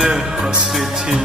kalpte hasretin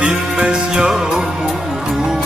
Dinmez yağmuru.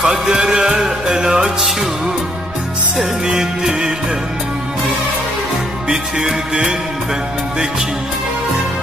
Kadere el açıp seni dilendi Bitirdin bendeki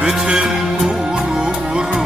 bütün gururu.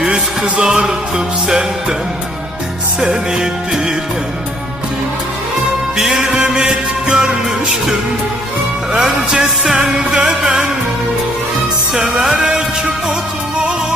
Yüz kızartıp senden seni dilendim. Bir ümit görmüştüm önce senden severek mutlu